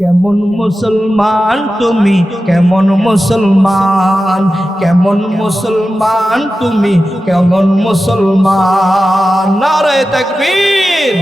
কেমন মুসলমান তুমি? কেমন মুসলমান? কেমন মুসলমান তুমি? কেমন মুসলমান? নারে তাকবীর।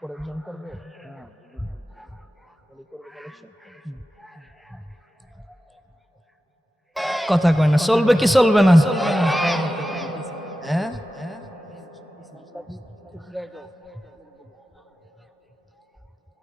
পরেরজন করবে? কথা কয় না চলবে কি চলবে না? হ্যাঁ?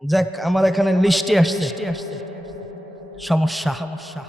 যাক আমার এখানে লিস্টে আসছে। সমস্যা। সমস্যা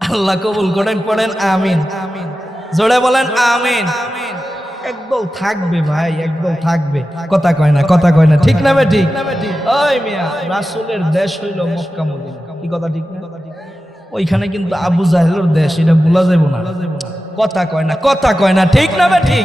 আল্লাহ কবুল করেন পড়েন আমিন আমিন। জোরে বলেন আমিন। একদম থাকবে ভাই একদম থাকবে। কথা কয় না কথা কয় না ঠিক না বেটি ঠিক? ওই মিয়া রাসূলের দেশ হইল মক্কা মদিনা। কি কথা ঠিক? না ওইখানে কিন্তু আবু জাহেলের দেশ এটা ভুলা যাবে না। কথা কয় না কথা কয় না ঠিক না ঠিক?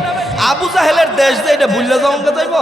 আবু জাহেলের দেশ যে এটা ভুললে যাওয়া যাইব?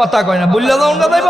কথা কয় না ভুললে যাওয়া যাইব?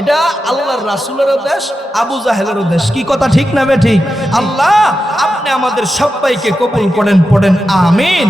এটা আল্লাহর রাসূলেরও দেশ, আবু জাহেলেরও দেশ। কি কথা ঠিক না বে ঠিক? আল্লাহ, আপনি আমাদের সবাইকে কবুল করেন, পড়েন, আমিন।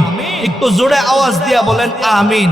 একটু জোরে আওয়াজ দিয়া বলেন, আমিন।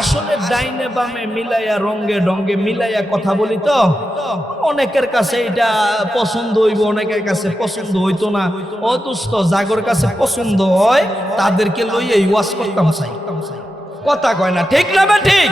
আসলে ডাইনে বামে মিলাইয়া রঙ্গে ডঙ্গে মিলাইয়া কথা বলি তো? অনেকের কাছে এটা পছন্দ হইব, অনেকের কাছে পছন্দ হইতো না। অতুষ্ট জাগর কাছে পছন্দ হয়, তাদেরকে লইয়ে ওয়াজ করতাম, চাই। কথা কয় না, ঠিক না ঠিক?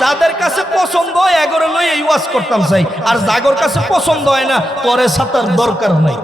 যাদের কাছে পছন্দ হয়, এগরে লই এই ওয়াজ করতাম চাই আর জাগর কাছে পছন্দ হয় না, পরে সাতার দরকার নাই।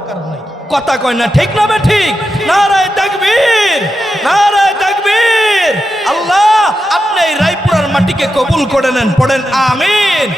কথা কয় না, ঠিক না বে ঠিক? নারায় তাকবীর নারায় তাকবীর। আল্লাহ, আপনি এই রায়পুরার মাটিকে কবুল করে নেন, পড়েন আমিন।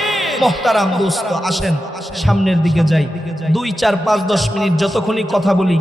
মোহতারাম দোস্ত, আসেন, সামনের দিকে যাই। দুই, চার, পাঁচ, দশ মিনিট যতক্ষণই কথা বলি,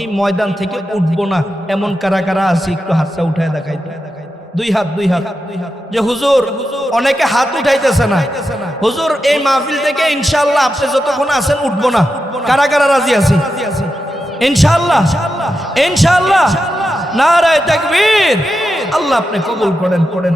এই ময়দান থেকে উঠবো না, এমন কারা কারা আছে, একটু হাতটা উঠায় দেখাই দুই হাত দুই হাত। যে হুজুর, অনেকে হাত উঠাইতেছে না। হুজুর, এই মাহফিল থেকে ইনশাআল্লাহ আপনি যতক্ষণ আছেন উঠবো না। কারা কারা রাজি আছি? ইনশাআল্লাহ ইনশাআল্লাহ। নারায় তাকবীর। আল্লাহ আপনি কবুল করেন করেন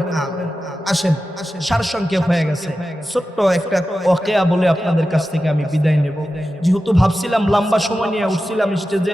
আসেন সার সংক্ষেপ হয়ে গেছে। ছোট্ট একটা ওকেয়া বলে আপনাদের কাছ থেকে আমি বিদায় নেব। যেহেতু ভাবছিলাম লম্বা সময় নিয়ে উঠছিলাম স্টেজে।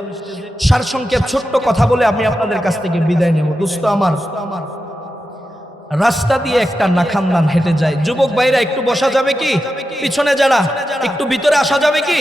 সার সংক্ষেপ ছোট্ট কথা বলে আমি আপনাদের কাছ থেকে বিদায় নেব। দোস্ত আমার রাস্তা দিয়ে একটা নাখান্দান হেঁটে যায়। যুবক ভাইরা, একটু বসা যাবে কি? পিছনে যারা, একটু ভিতরে আসা যাবে কি?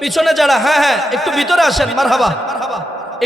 পিছনে যারা হ্যাঁ হ্যাঁ একটু ভিতরে আসেন মার হাবা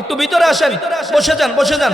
একটু ভিতরে আসেন, বসে যান বসে যান।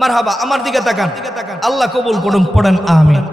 মার হাবা আমার দিকে তাকান। আল্লাহ কবুল করুন, পড়েন, আমিন।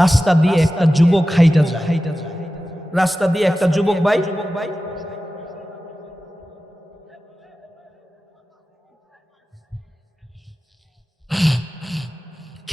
রাস্তা দিয়ে একটা যুবক হাইটা যায় হাইটা যায়। রাস্তা দিয়ে একটা যুবক ভাই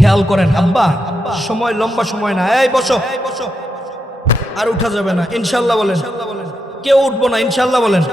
খেয়াল করেন, আব্বা, সময় লম্বা সময় না। এই, বসো। আর উঠা যাবে না, ইনশাল্লাহ বলেন। কেউ উঠবো না, ইনশাল্লাহ বলেন।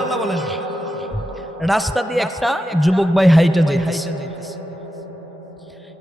রাস্তা দিয়ে একটা যুবক ভাই হাইটা যাইতেছে।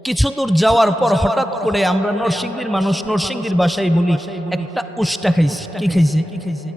কিছু দূর যাওয়ার পর হঠাৎ করে আমরা নরসিংদীর মানুষ, নরসিংদীর বাসায় বলি, একটা উষ্টা খাইছে। কি খাইছে? কি খাইছে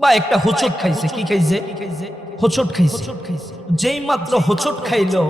বা একটা হোচট খাইছে। কি খাইছে? হোচট খাইছে। যেই মাত্র হোচট খাইলো,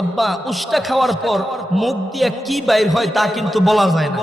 আব্বা, উষ্টা খাওয়ার পর মুখ দিয়ে কি বাইর হয় তা কিন্তু বলা যায় না।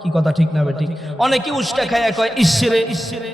কি কথা ঠিক না ঠিক অনেকে উষ্টা খাইয়া কয় ঈশ্বরে ঈশ্বরে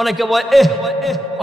অনেকে বলে এ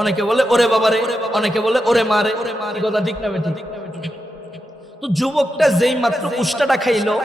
অনেকে বলে, ওরে বাবারে অনেকে বলে, ওরে মারে কি কথা ঠিক না ঠিক তো যুবকটা যেই মাত্র উষ্টাটা খাইলো,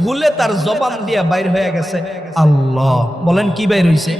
ভুলে তার জবান দিয়া বাইর হয়ে গেছে, আল্লাহ। বলেন, কি বাইর হইছে?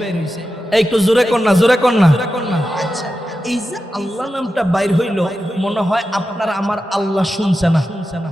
একটু জোরে না জোরে না। আচ্ছা এই যে আল্লাহ নামটা বাইর হইল, মনে হয় আপনার আমার আল্লাহ শুনছে না। শুনছে না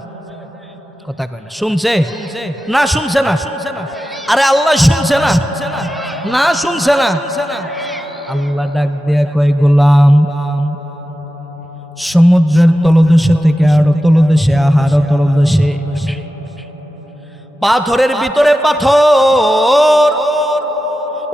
কথা কয় না, শুনছে? না শুনছে না? শুনছে না আরে আল্লাহ শুনছে না? না শুনছে না? আল্লাহ ডাক দেয়া কয়, গোলাম, সমুদ্রের তলদেশে থেকে আরও তলদেশে, আহারো তলদেশে। পাথরের ভিতরে পাথর,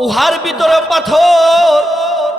উহার ভিতরে পাথর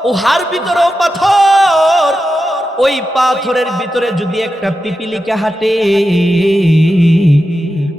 উহার ভিতরে পাথর, ওই পাথরের ভিতরে যদি একটা পিপিলিকা হাঁটে,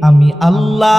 আমি আল্লাহ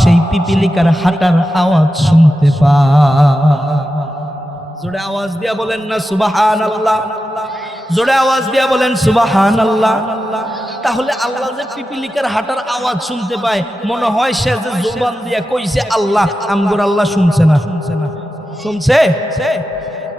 সেই পিপিলিকার হাঁটার আওয়াজ শুনতে পা জোরে আওয়াজ দিয়া বলেন না সুবাহান আল্লাহ জোরে আওয়াজ দিয়া বলেন সুবাহান আল্লাহ তাহলে আল্লাহ যে পিপিলিকার হাঁটার আওয়াজ শুনতে পায়, মনে হয় সে যে জোবান দিয়া কইছে, আল্লাহ, আমগর আল্লাহ শুনছে না শুনছে না। শুনছে?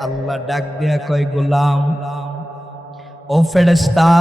আল্লাহ ডাক দিয়া কয়, গোলাম, ও ফেরেস্তা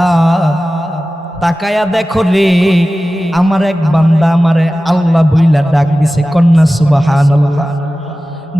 তাকায়া দেখো রে, আমার এক বান্দা আমারে আল্লাহ বইলা ডাক দিছে, কন্যা সুবাহান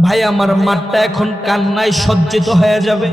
ভাই, আমার মাঠটা এখন কান্নায় সজ্জিত হয়ে যাবে।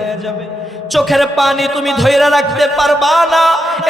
চোখের পানি তুমি ধৈর্য রাখতে পারবা না।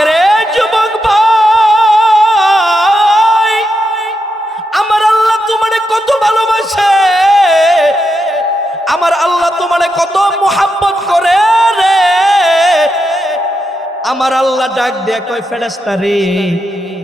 রে যুবক ভাই, আমার আল্লাহ তোমারে কত ভালোবাসে। আমার আল্লাহ ডাক দেয়া কয় ফেরেস্তা রে,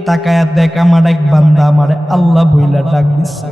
তাকায়া দেখ আমার এক বান্দা আমার আল্লাহ বইলা ডাক দিচ্ছে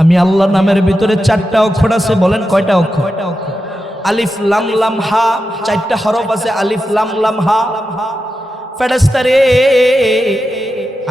আমি আল্লাহ নামের ভিতরে চারটা অক্ষর আছে, বলেন কয়টা অক্ষর? আলিফ, লাম লাম, হা, চারটা হরফ আছে, আলিফ, লাম লাম, হা। ফেরেস্তা রে,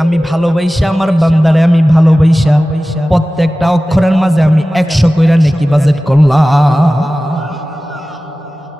আমি ভালোবাসা আমার বান্দারে, আমি ভালোবাসা প্রত্যেকটা অক্ষরের মাঝে আমি একশো কইরা নেকি বাজেট করলাম।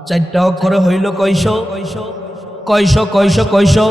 চারটা অক্ষরে হইল কয়শো? কয়শো কয়শো কয়শো?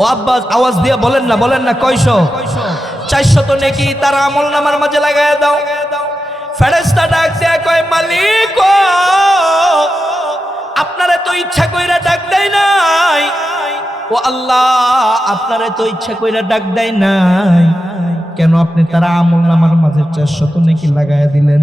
ও আব্বাস, আওয়াজ দিয়ে বলেন না বলেন না, কয়শো? চারশো তো নাকি তার আমল নামার মাঝে লাগাই দাও। ফেরেস্তা ডাক দেয়া কয়, মালিক আপনারা তো ইচ্ছা কইরা ডাক দেয় নাই। ও আল্লাহ, আপনারা তো ইচ্ছা কইরা ডাক দেয় নাই। কেন আপনি তারা আমল নামার মাঝে চারশো তো নাকি লাগাই দিলেন?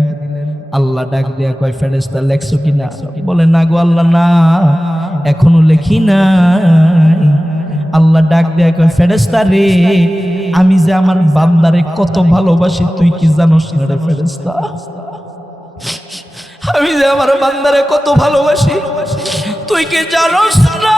আল্লাহ ডাক দেয়া কয় ফেরেস্তা লেখছো কিনা বলে, না গো আল্লাহ, না। এখনও লেখি নাই। আল্লাহ ডাক দেয়া কয় ফেরেস্তা রে, আমি যে আমার বান্দারে কত ভালোবাসি, তুই কি জানোস না রে ফেরেস্তা আমি যে আমার বান্দারে কত ভালোবাসি, তুই কি জানোস না?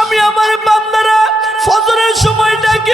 আমি আমার বান্দারা ফজরের সময় ডাকি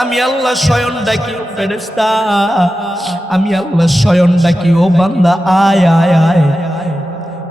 আমি আল্লাহ স্বয়ং ডাকি, ও ফেরেশতা। আমি আল্লাহ স্বয়ং ডাকি, ও বান্দা, আয় আয় আয়।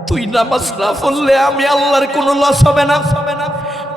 তুই নামাজ না পড়লে আমি আল্লাহর কোনো লস হবে না।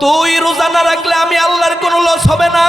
তুই রোজা না রাখলে আমি আল্লাহর কোনো লস হবে না।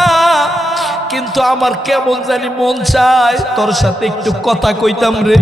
কিন্তু আমার কেমন জানি মন চায় তোর সাথে একটু কথা কইতাম রে।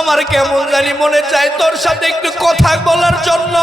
আমার কেমন জানি মনে চায় তোর সাথে একটু কথা বলার জন্য।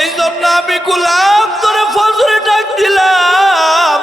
এই জন্য আমি গুলাম তোরে ফজরে ডাক দিলাম।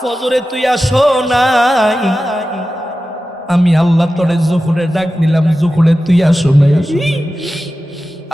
ফজরে তুই আসো নাই। আমি আল্লাহ তোরে জুহুরে ডাক দিলাম, জুহুরে তুই আসো নাই।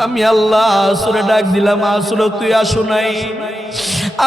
আমি আল্লাহ আসরে ডাক দিলাম আসরে তুই আসো নাই।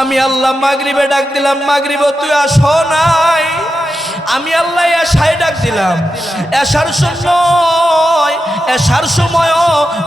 আমি আল্লাহ মাগরিবে ডাক দিলাম মাগরিবে তুই আসো নাই। আমি আল্লাহ এসাই ডাক দিলাম। এসার সময় এসার সময়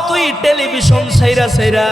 তুই টেলিভিশন সাইরা সাইরা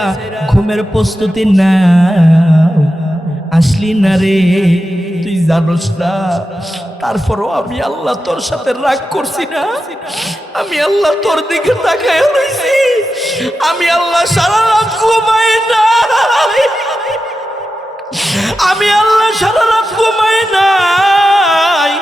ঘুমের প্রস্তুতি না আসলি না রে, তুই জানোস না। তারপরও আমি আল্লাহ তোর সাথে রাগ করছি না। আমি আল্লাহ তোর দিকে তাকায় রয়েছি আমি আল্লাহ সারা রাত ঘুমাই না আমি আল্লাহ সারা রাত ঘুমাই নাই।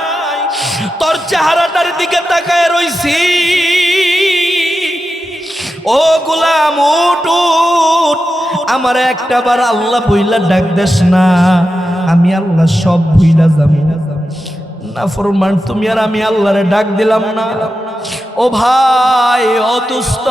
তোর চেহারাটার দিকে তাকায় রইছি। ও গুলাম আমার একটা বার আল্লাহ বইলা ডাক দেস না, আমি আল্লাহ সব ভুইলা যাব। না, ফরমান, তুমি আর আমি আল্লাহরে ডাক দিলাম না। ও ভাই অতুস্ত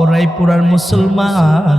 ওরাই পুরার মুসলমান,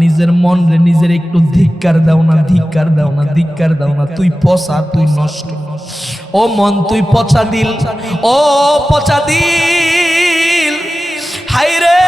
নিজের মন রে নিজের একটু ধিক্কার দাও না, ধিক্কার দাও না, ধিক্কার দাও না। তুই পচা, তুই নষ্ট। ও মন তুই পচা দিল, ও পচা দিল। হাই রে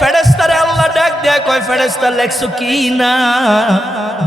ফেরেস্তারে আল্লাহ ডাক দেয়া কয় ফেরেস্তা লেখছো কি না?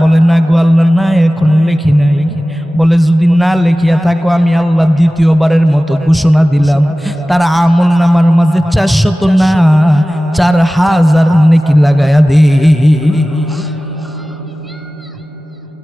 বলে, না গো, আল্লাহ না এখন লেখি নাই। বলে, যদি না লেখিয়া থাকো, আমি আল্লাহ দ্বিতীয়বারের মতো ঘোষণা দিলাম। তার আমল নামার মাঝে চারশত না, চার হাজার নেকি লাগায়া দে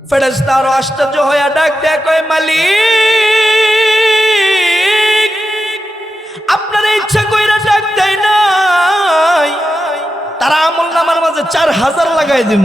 ফেরেস্তা আরও আশ্চর্য হইয়া ডাক কয়, মালিক, আপনার ইচ্ছা কইরা ডাক দেয় নাই। তারা আমল নামার মাঝে চার হাজার লাগাই দিব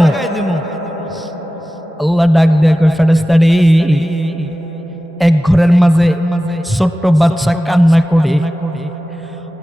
আল্লাহ ডাক দেয়া, কয় ফেরেস্তা রে এক ঘরের মাঝে ছোট্ট বাচ্চা কান্না করে।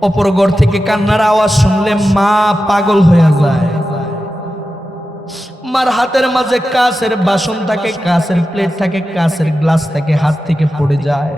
অপর ঘর থেকে কান্নার আওয়াজ শুনলে মা পাগল হয়ে যায়। মার হাতের মাঝে কাঁচের বাসন থাকে, কাঁচের প্লেট থাকে, কাঁচের গ্লাস থাকে, হাত থেকে পড়ে যায়।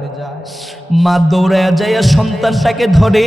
মা দৌড়ায় যাইয়া সন্তানটাকে ধরে।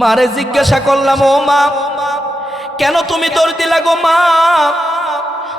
মারে জিজ্ঞাসা করলাম, ও মা, কেন তুমি দৌড় দিলা গো মা?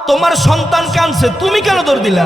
তোমার সন্তান কানছে তুমি কেন দৌড় দিলা?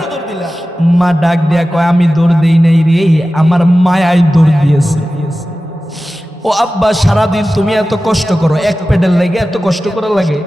মা ডাক দিয়া কয়, আমি দৌড় দেই নাই রে, আমার মায়াই দৌড় দিয়েছে। ও আব্বা, সারাদিন তুমি এত কষ্ট করো, এক পেডেল লাগে এত কষ্ট করা লাগে।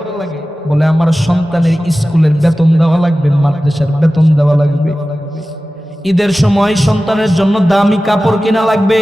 বলে, আমার সন্তানের স্কুলের বেতন দেওয়া লাগবে, মাদ্রাসার বেতন দেওয়া লাগবে। ঈদের সময় সন্তানের জন্য দামি কাপড় কিনা লাগবে।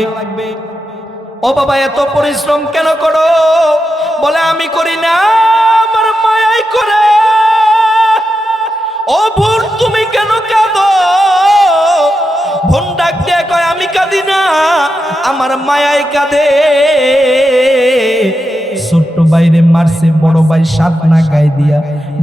ও বাবা, এত পরিশ্রম কেন করো? বলে, আমি করি না, আমার মায়াই করে। ও বোন, তুমি কেন কাঁদো? বোন ডাক দিয়ে কয়, আমি কাঁদি না, আমার মায়াই কাঁদে। ছোট্ট বাইরে মারছে, বড় ভাই সাত না গায়ে দিয়া,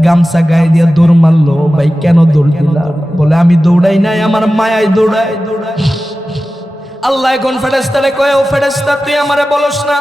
গামছা গায়ে দিয়া দৌড় মারলো ভাই, কেন দৌড় দিলা? বলে, আমি দৌড়াই নাই, আমার মায়াই দৌড়ায়। দৌড়ায় আল্লাহ এখন ফেরেস্তারে কয়ে, ও ফেরেস্তা তুই আমারে বলস না,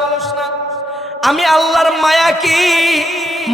আমি আল্লাহর মায়া কি?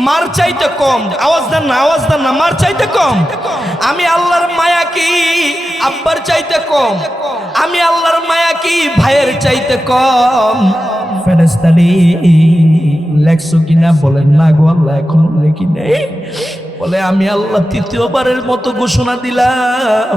মার চাইতে কম। আওয়াজ দেন না, আওয়াজ দেন না, মার চাইতে কম। আমি আল্লাহর মায়া কি? আব্বার চাইতে কম। আমি আল্লাহর মায়া কি ভাইয়ের চাইতে কম? ফেরেস্তারি লেখছো কিনা? বলেন না গো আল্লাহ, এখনও লেখি নেই? বলে, আমি আল্লাহ তৃতীয়বারের মতো ঘোষণা দিলাম।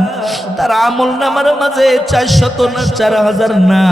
তার আমল নামার মাঝে চারশত না, চার হাজার না।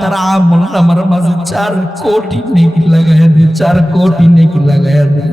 তার আমল নামার মাঝে চার কোটি নেকি লাগাইয়া দে, চার কোটি নেকি লাগাইয়া দে।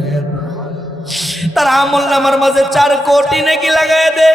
তার আমল নামার মাঝে চার কোটি নাকি লাগাইয়া দে,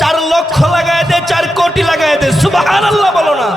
চার লক্ষ লাগাইয়া দে, চার কোটি লাগাইয়া দে সুবাহান আল্লাহ বলো না।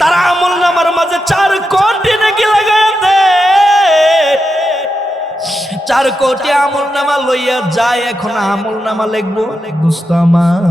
তার আমল নামার মাঝে চার কোটি নাকি লাগাইয়া দে। চার কোটি আমল নামা লইয়া যায়, এখন আমল নামা লিখব। দোস্ত আমার,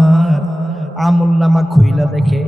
আমল নামা খুইলা দেখে,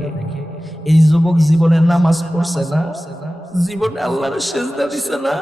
এই যুবক জীবনে নামাজ পড়ছে না? জীবনে আল্লাহর সেজদা দিছে না?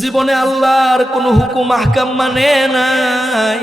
জীবনে আল্লাহর কোন হুকুম, আহকাম মানে নাই।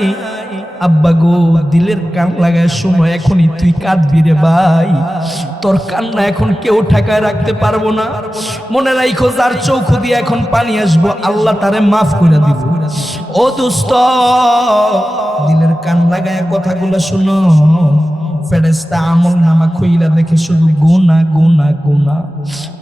আব্বা গো, দিলের কান লাগায় শোনো এখনই তুই কাঁদবি রে ভাই। তোর কান্না এখন কেউ ঠেকায় রাখতে পারব না। মনে রাখো যার চৌখ দিয়ে এখন পানি আসব, আল্লাহ তারে মাফ করে দিব। ও দোস্ত, দিলের কান লাগায় কথাগুলো শোনো। ফেরেস্তা আমল নামা খুইলা দেখে শুধু গুনা গুনা গুনা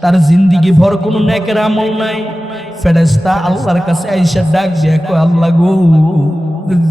তার জিন্দিগি ভর কোনো নেকের আমল নাই। ফেরেস্তা আল্লাহর কাছে আইসা ডাক দিয়া আল্লাহ গো,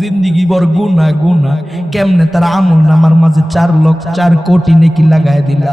জিন্দিগি ভর গুনা গুনা কেমনে তার আমল নামার মাঝে চার লক্ষ, চার কোটি নেকি লাগায় দিলা?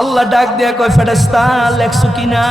আল্লাহ ডাক দেয়া কয় ফেরেস্তা লেখছো কিনা?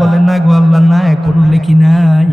বলে, না গো, আল্লাহ না, এখনও লেখি নাই।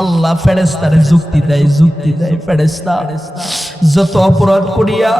আল্লাহ ফেরেস্তারে যুক্তি দেয় যুক্তি দেয় ফেরেস্তা যত অপরাধ করিয়া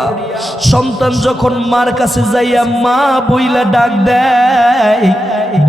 সন্তান যখন মার কাছে যাইয়া মা বইলা ডাক দেয়,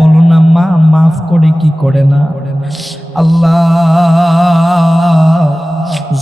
বলো না, মা মাফ করে কি করে না? আল্লাহ,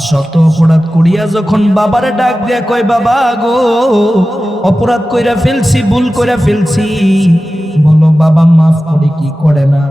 যত অপরাধ করিয়া যখন বাবারে ডাক দিয়া কয়, বাবা গো, অপরাধ কইরা ফেলছি, ভুল কইরা ফেলছি বলো, বাবা মাফ করে কি করে না?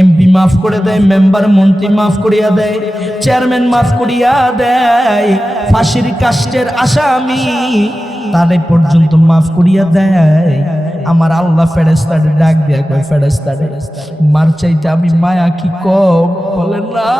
এমপি মাফ করে দেয় মেম্বার মন্ত্রী মাফ করিয়া দেয় চেয়ারম্যান মাফ করিয়া দেয়, ফাঁসির কাষ্টের আসামি তারে পর্যন্ত মাফ করিয়া দেয়। আমার আল্লাহ ফেরেস্তারে ডাক দিয়া কয় ফেরেস্তারে মার চাইতে আমি মায়া কি কম? বলেন না।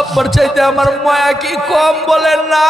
আব্বার চাইতে আমার মায়া কি কম? বলেন না।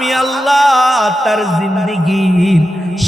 আমি আল্লাহ তার জিন্দিগির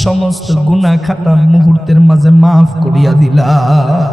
সমস্ত গুনাহ খাতা মুহূর্তের মাঝে মাফ করিয়া দিলাম।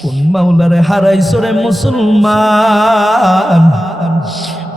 কোন মাওলারে হারাইছো রে মুসলমান?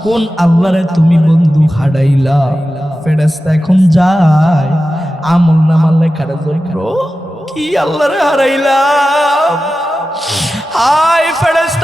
কোন আল্লাহরে তুমি বন্ধু হারাইলা? ফেরেস্তা এখন যায়। আমল নামার লেখার জন্য কি আল্লাহরে হারাইলাম? হাই ফেরেস্তা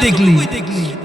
দেখলি?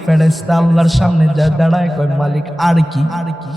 ফেরেস্তা আল্লাহর সামনে যা দাঁড়ায় কয় মালিক আর কি? আর কি?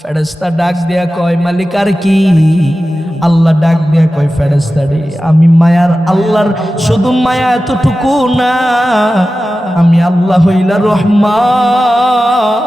ফেরেস্তা ডাক দিয়া কয় মালিক আর কি? আল্লাহ ডাক দিয়া কয় ফেরেস্তা রে আমি মায়ার আল্লাহর শুধু মায়া এতটুকু না আমি আল্লাহ হইলা রহমান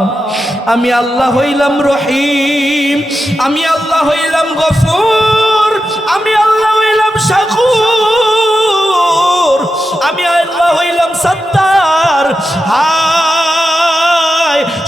আমি আল্লাহ হইলাম রহিম আমি আল্লাহ হইলাম গফুর আমি আল্লাহ হইলাম শাকুর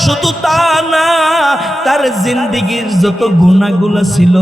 শুধু তা না, তার জিন্দিগির যত গুণাগুলা ছিল,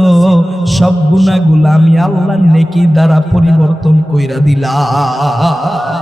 সব গুণাগুলা আমি আল্লাহ নেকি দ্বারা পরিবর্তন কইরা দিলাম।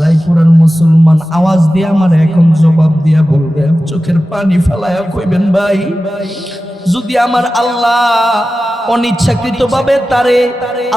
রায়পুরের মুসলমান আওয়াজ দিয়ে আমার এখন জবাব দিয়া বলবেন চোখের পানি ফেলায়া কইবেন ভাই, যদি আমার আল্লাহ অনিচ্ছাকৃত ভাবে তারে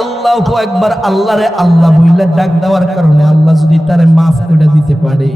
আল্লাহ একবার আল্লাহরে আল্লাহ বইলে ডাক দেওয়ার কারণে আল্লাহ যদি তারে মাফ করে দিতে পারে।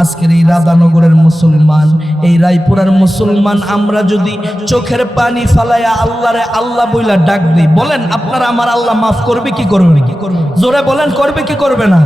আজকের এই রাধানগরের মুসলমান, এই রায়পুরের মুসলমান, আমরা যদি চোখের পানি ফালাইয়া আল্লাহরে আল্লাহ বইলা ডাক দিই, বলেন আপনারা আমার আল্লাহ মাফ করবে কি করবে কি করবে জোরে বলেন, করবে কি করবে না?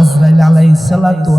আজরাইল আলাইহিস সালাতু